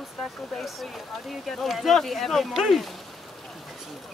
special day for you? How do you get No the energy every no morning? peace.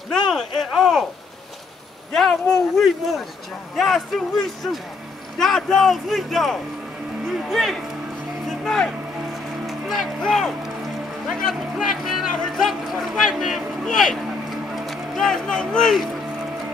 None at all. Y'all move, we move. Y'all shoot, we shoot. Y'all dogs, we dogs. We ready. Tonight, black power. I got the black man out here talking for the white man white. There's no reason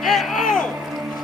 at all.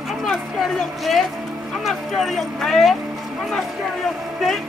I'm not scared of your death. I'm not scared of your past. I'm not scared of your stick.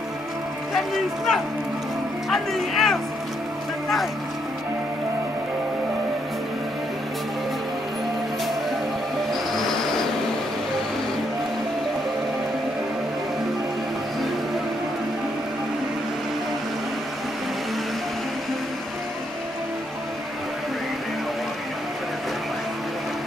That means nothing. I need answers tonight.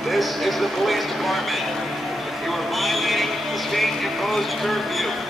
This is the police department. You are violating the state-imposed curfew.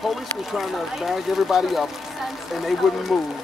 Police were trying to bag everybody up and they wouldn't move,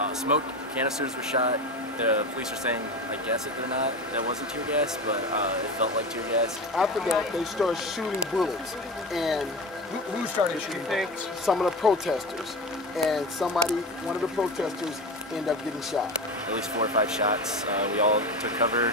Uh, smoke canisters were shot. The police are saying, I guess that they're not, that wasn't tear gas, but uh, it felt like tear gas. after that they started shooting bullets. And Who, who started shooting bullets? some of the protesters, and somebody, one of the protesters, ended up getting shot. At least four or five shots. Uh, we all took cover.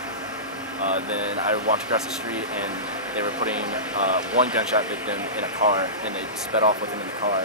Uh, then I walked across the street and they were putting uh, one gunshot victim in a car and they sped off with him in the car.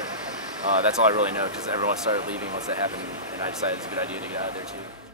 Uh, that's all I really know because everyone started leaving once that happened and I decided it's a good idea to get out of there too.